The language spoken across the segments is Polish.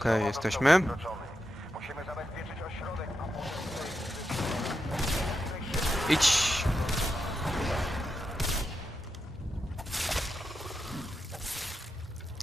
Okej, jesteśmy. Ośrodek, a Idź.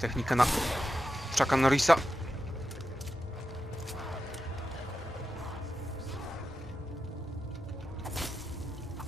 Technika na... Chucka Norrisa.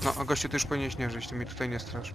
No, a gościu, ty już powinieneś nie żyć, ty mnie tutaj nie strasz.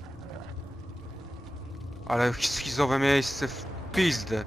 Ale schizowe miejsce w pizdę.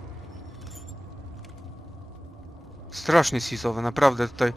Strasznie schizowe, naprawdę tutaj.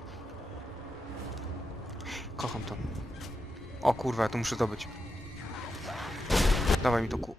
Kocham to. O kurwa, ja to muszę zdobyć. Dawaj mi to ku...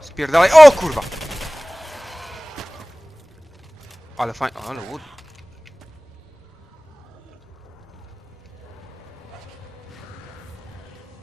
Spierdalaj. O kurwa! Ale fajnie, ale łód.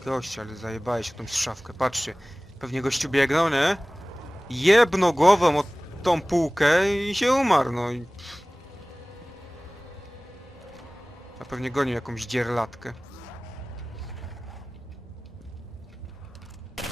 Gość, ale zajebałeś się tą szafkę, patrzcie. Pewnie gościu biegnął, nie? Jebno głową o tą półkę i się umarł, no i... A pewnie gonił jakąś dzierlatkę.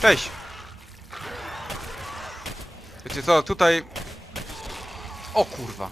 Cześć! Wiecie co, tutaj... O kurwa!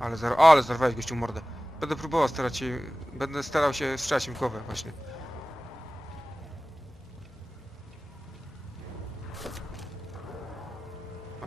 Ale, zar... ale zarwałeś gościu mordę. Będę próbował starać się... Będę starał się strzelać im głowę właśnie.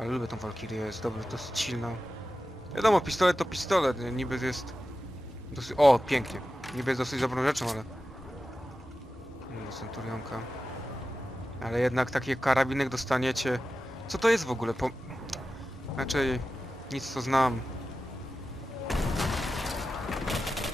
Ale lubię tą Valkyrię, jest dobry, dosyć silna. Wiadomo, pistolet to pistolet, niby jest... Dosyć... O, pięknie. Niby jest dosyć dobrą rzeczą, ale... No, Centurionka. Ale jednak takie karabinek dostaniecie... Co to jest w ogóle? Po... Raczej... Nic co znam.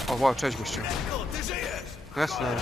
O, wow, cześć gościu. Jasne.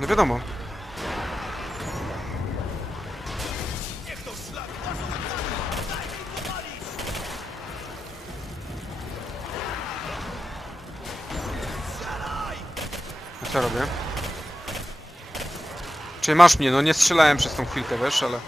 No wiadomo. Co robię? Czyli masz mnie, no nie strzelałem przez tą chwilkę, wiesz, ale...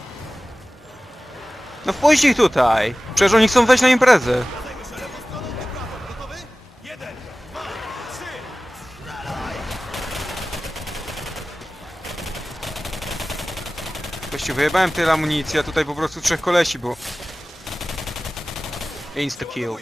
No wpuść ich tutaj! Przecież oni chcą wejść na imprezę. Gościu, wyjebałem tyle amunicji, a tutaj po prostu trzech kolesi było. Insta kill.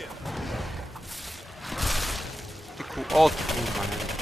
Ty ku... O kurwa, nie.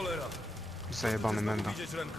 Cholera, Zajebany menda. widzieć ręką.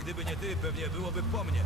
Gdyby nie ty, pewnie byłoby po mnie.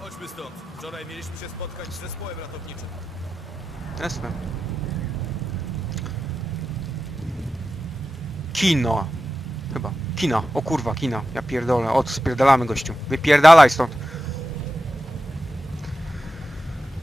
Chodźmy stąd. Wczoraj mieliśmy się spotkać z zespołem ratowniczym. Jasne. Kino. Chyba. Kina. O kurwa, kina. Ja pierdolę. O, spierdalamy gościu. Wypierdalaj stąd.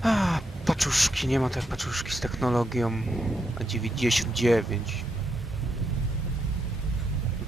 A, paczuszki. Nie ma tej paczuszki z technologią A99.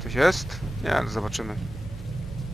Coś jest? Nie, ale zobaczymy.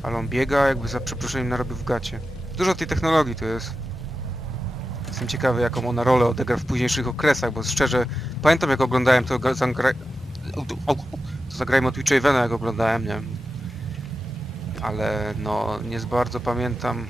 Ale on biega, jakby za przeproszeniem narobił w gacie. Dużo tej technologii tu jest. Jestem ciekawy, jaką ona rolę odegra w późniejszych okresach, bo szczerze pamiętam jak oglądałem to zagra... to zagrajmy o Twitch Evena jak oglądałem, nie. Ale no nie za bardzo pamiętam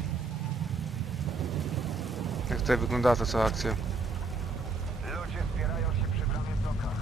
jak tutaj wyglądała ta cała akcja. ludzie zbierają się przy bramie dokach.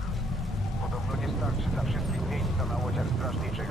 Podobno nie starczy dla wszystkich łodziach strażniczych.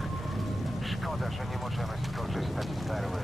Szkoda, że nie możemy skorzystać z perły.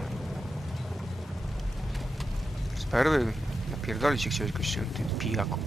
Z perły napierdolić się chciałeś gościu, ty pijaku.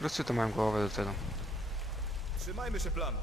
Ruscy to mają głowę do tego. Trzymajmy się planu.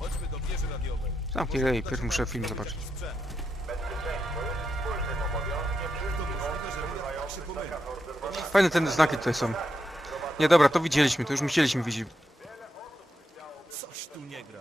Chodźmy do wieży radiowej. Zamknij uda pierw muszę film zobaczyć. tak. Fajne te znaki tutaj są. Nie dobra, to widzieliśmy, to już musieliśmy widzieć. Tu nie gra.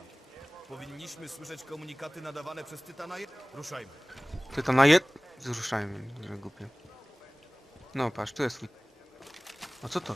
Powinniśmy słyszeć komunikaty nadawane przez Tytana. je- Ruszajmy. Ty to na jed... Zruszajmy, że głupie. No patrz, tu jest. A co to?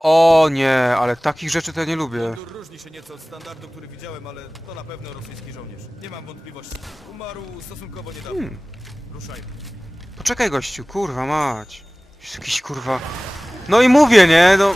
O nie, ale takich rzeczy to ja nie lubię. Mundur różni się nieco od standardu, który widziałem, ale to na pewno rosyjski żołnierz. Nie mam wątpliwości. Umarł stosunkowo niedawno. Hmm. Ruszajmy. Poczekaj gościu, kurwa mać. Jest jakiś kurwa... No i mówię, nie, no...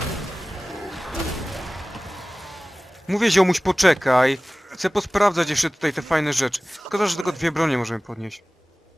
Mówię ziomuś, poczekaj. Chcę posprawdzać jeszcze tutaj te fajne rzeczy. Szkoda, że tylko dwie bronie możemy podnieść.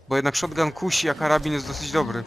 Bo jednak shotgun kusi, a karabin jest dosyć dobry.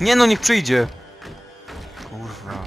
Nie no, niech przyjdzie. Kurwa.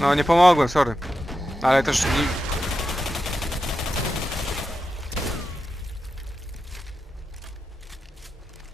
No, nie pomogłem, sorry. Ale też nie...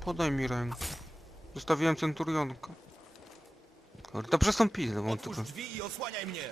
Podaj mi rękę. Zostawiłem centurionkę. Kurde, przez tą pizdę, bo on tylko... drzwi i osłaniaj mnie!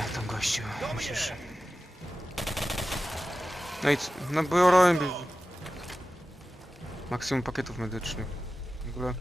Ech, tam gościu. Musisz... No i co? No biorę... Maksimum pakietów medycznych. W ogóle...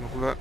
W ogóle...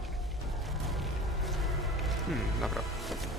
Hmm, dobra.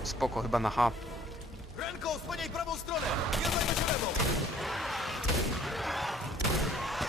Spoko, chyba na H. Ręką osłaniaj prawą stronę! Ja zajmę się lewą!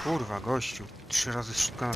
Kurwa, gościu. Trzy razy z szybka na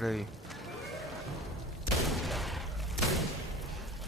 ryj.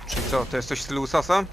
Czyli co, to jest coś w stylu Usasa?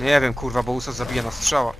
Nie wiem, kurwa, bo Usas zabija na strzała.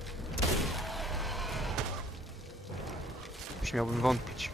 Śmiałbym wątpić.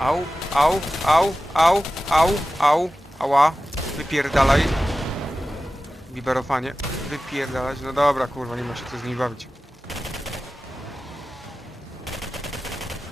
Au, au, au, au, au, au, ała. Wypierdalaj. Biberofanie. Wypierdalać. No dobra, kurwa, nie ma się co z nim bawić.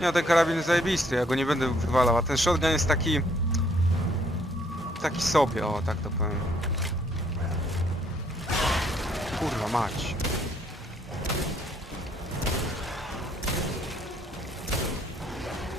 Nie, ten karabin jest zajebisty, ja go nie będę wywalał, a ten shotgun jest taki... Taki sobie, o, tak to powiem. Kurwa, mać.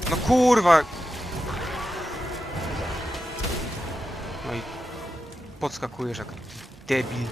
No kurwa! Podskakujesz jak debil.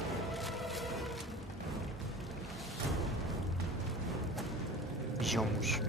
Ziomuś.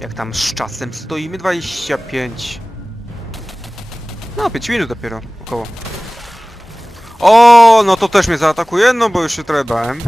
Jak tam z czasem stoimy? 25. No, 5 minut dopiero, około. O, no to też mnie zaatakuje, no bo już się trochę bałem.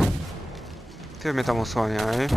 Ty mnie tam osłaniaj.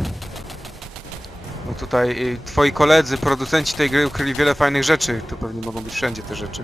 No tutaj y, twoi koledzy, producenci tej gry ukryli wiele fajnych rzeczy. Tu pewnie mogą być wszędzie te rzeczy.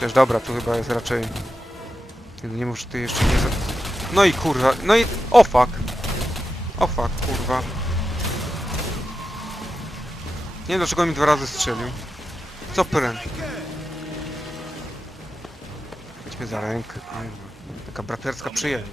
Też dobra, tu chyba jest raczej... Nie mów, że ty jeszcze nie za... No i kurwa, no i... O fuck! O fuck, kurwa. Nie wiem dlaczego mi dwa razy strzelił. Co pręd? Chodźmy za rękę, kurwa. Taka braterska przyjaźń.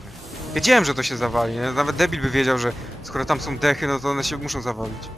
Wiedziałem, że to się zawali, nie? Nawet debil by wiedział, że skoro tam są dechy, no to one się muszą zawalić.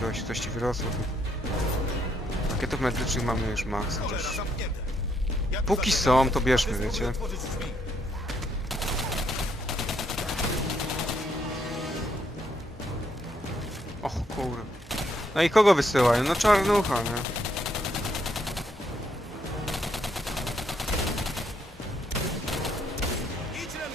Coś, coś ci wyrosło. Pakietów medycznych mamy już max. Chociaż- Póki są, to bierzmy, wiecie. Och kurwa. No i kogo wysyłają? No czarnucha, nie?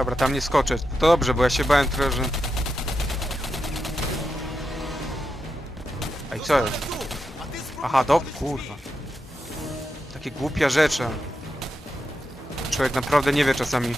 Dobra, tam nie skoczę. To dobrze, bo ja się bałem trochę, że... Ej, co jest? Aha, do... kurwa. Takie głupia rzeczy. Człowiek naprawdę nie wie czasami.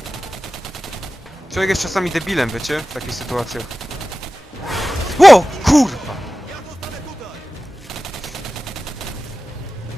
Człowiek jest czasami debilem, wiecie? W takich sytuacjach. Ło! Kurwa!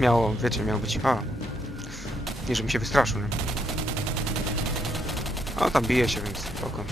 Miało, wiecie, miało być... A. Nie, żebym się wystraszył, nie? O, tam bije się, więc spoko.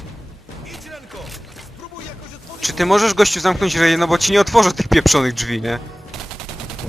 Czy ty możesz gościu zamknąć ryję, no bo ci nie otworzę tych pieprzonych drzwi, nie?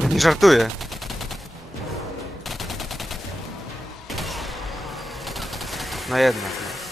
Nie żartuję. No jednak,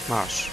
no. masz.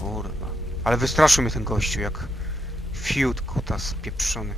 Kurwa. Ale wystraszył mnie ten gościu, jak fiut kutas pieprzony.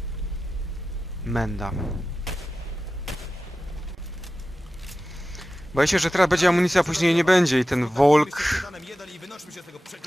Menda. Boję się, że teraz będzie amunicja, a później nie będzie i ten Volk...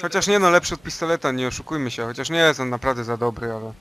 Chociaż nie no, lepszy od pistoleta, nie oszukujmy się. Chociaż nie jest on naprawdę za dobry, ale...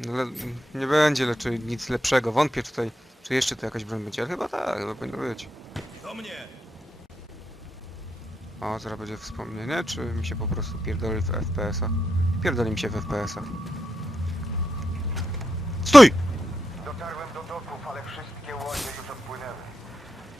Le... Nie będzie raczej nic lepszego. Wątpię tutaj, czy jeszcze to jakaś broń będzie. Ale chyba tak, chyba powinno być. O, zaraz będzie wspomnienie, czy mi się po prostu pierdoli w FPS-a? Pierdoli mi się w FPS-a. Stój! Dotarłem do doków, ale wszystkie łodzie już odpłynęły.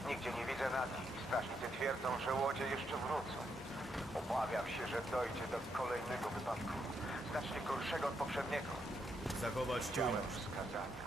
Nigdzie nie widzę Nati. Strażnicy twierdzą, że łodzie jeszcze wrócą. Obawiam się, że dojdzie do kolejnego wypadku. Znacznie gorszego od poprzedniego. Zachować Miałem czujność. wskazania.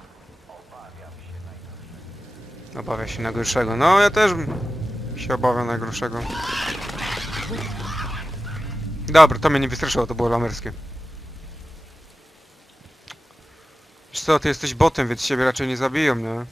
Obawiam się najgorszego. Obawia się najgorszego. No, ja też się obawiam najgorszego. Dobra, to mnie nie wystraszyło, to było lamerskie. Wiesz co, co, ty jesteś botem, więc ciebie raczej nie zabiją, nie?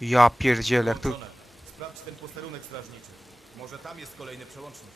Ja pierdzielę, jak tu... Sprawdź ten posterunek strażniczy. Może tam jest kolejny przełącznik.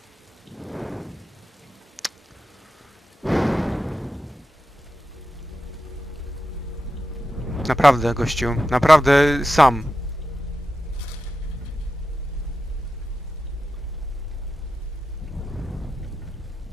Naprawdę, gościu. Naprawdę sam.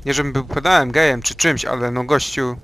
Nie żebym był pedałem, gejem czy czymś, ale no gościu...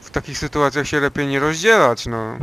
W takich sytuacjach się lepiej nie rozdzielać, no.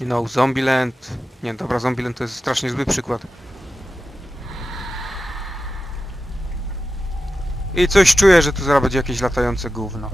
You know, Zombieland... Nie, dobra, Zombieland to jest strasznie zły przykład. I coś czuję, że tu zaraz będzie jakieś latające gówno.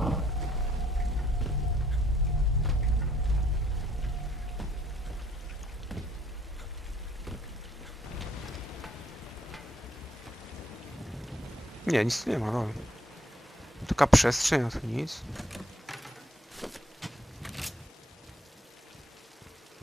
Nie, nic tu nie ma, no. Taka przestrzeń, a tu nic.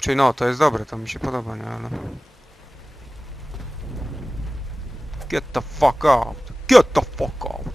Czyli no, to jest dobre, to mi się podoba, nie, ale... Get the fuck out! Get the fuck out!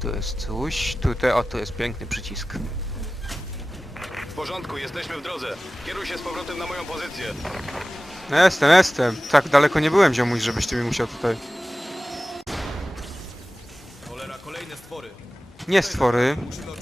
Tu jest coś, tutaj, o, tu jest piękny przycisk. W porządku, jesteśmy w drodze. Kieruj się z powrotem na moją pozycję. No jestem, jestem. Tak daleko nie byłem, ziomuś, żebyś ty mi musiał tutaj... Cholera, kolejne stwory. Nie stwory. Musimy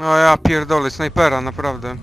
O ja pierdolę, snajpera, naprawdę.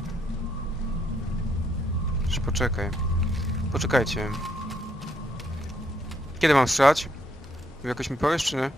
Już poczekaj. Poczekajcie. Kiedy mam strzelać? Jakoś mi powiesz, czy nie?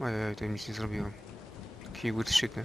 Ojej, to nic nie zrobiłem. Keyword shit, nie?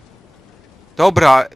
Dobra!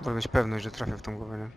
Wolę mieć pewność, że trafię w tą głowę, nie?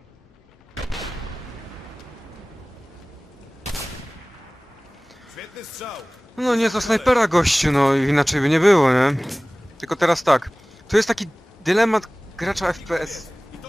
Świetny strzał. No nie za snajpera gościu, no inaczej by nie było, nie? Tylko teraz tak. To jest taki dylemat gracza FPS. To!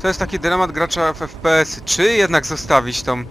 To jest taki dylemat gracza w FPS. Czy jednak zostawić tą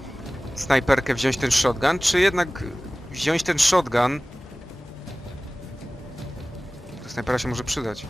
snajperkę, wziąć ten shotgun, czy jednak wziąć ten shotgun. To snajpera się może przydać.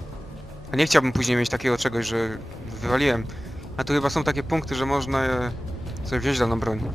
A nie chciałbym później mieć takiego czegoś, że wywaliłem. A tu chyba są takie punkty, że można e, sobie wziąć daną broń.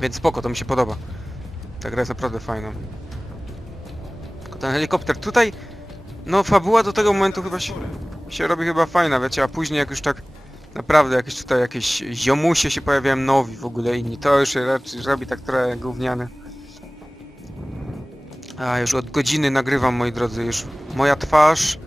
Więc spoko, to mi się podoba. Ta gra jest naprawdę fajna. Tylko ten helikopter tutaj... No fabuła do tego momentu chyba się, się robi chyba fajna, wiecie, a później jak już tak naprawdę jakieś tutaj jakieś ziomusie się pojawiają nowi w ogóle inni, to już raczej robi tak trochę gówniany. A już od godziny nagrywam moi drodzy, już moja twarz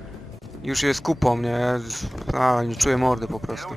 już jest kupą, nie? A, nie czuję mordy po prostu.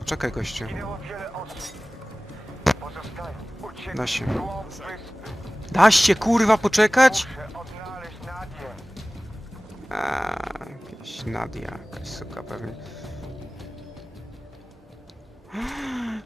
Ludzie zaatakowali strażników. Czekaj gościu. Da się. Da się kurwa poczekać? Muszę odnaleźć jakaś Nadia, jakaś suka pewnie.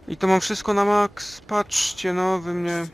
I to mam wszystko na max, patrzcie no, wy mnie...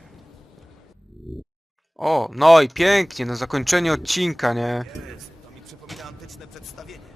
O, no i pięknie, na zakończenie odcinka, nie? Jest, to mi przypomina antyczne przedstawienie.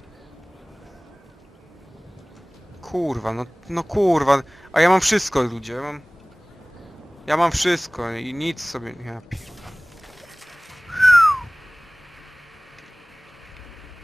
Kurwa, no, no kurwa, a ja mam wszystko ludzie, ja mam... Ja mam wszystko i nic sobie... Ja pi-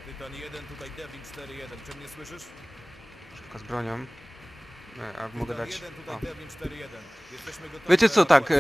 Tytan 1, tutaj Devlin 4-1. Czy mnie słyszysz? Szybko z bronią. E, A mogę Tytan dać... 1, tutaj O. 4-1. Jesteśmy gotowi Wiecie do co, tak...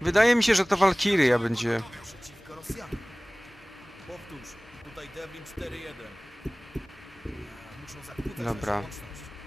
Wydaje mi się, że to Valkyria będzie... Przeciwko Rosjanom. Powtórz, tutaj Devlin 4-1. Dobra.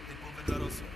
Typowe dla Rosjan.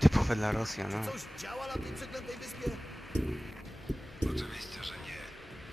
Typowe dla Rosjan, no. Coś działa na tej przeklętej wyspie? Oczywiście, że nie.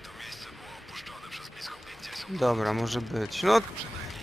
To miejsce było opuszczone przez bliską 50 Dobra, może być. No,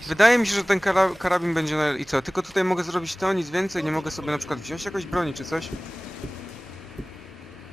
wydaje mi się, że ten kara karabin będzie na... I co, tylko tutaj mogę zrobić to, nic więcej? Nie mogę sobie na przykład wziąć jakoś broni czy coś?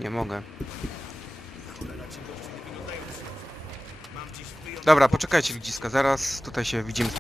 Nie mogę. Cholera, ci goście nie wyglądają przyjaźnie. Mam dziś wyjątkowo Dobra, poczekajcie ludziska, zaraz tutaj się widzimy.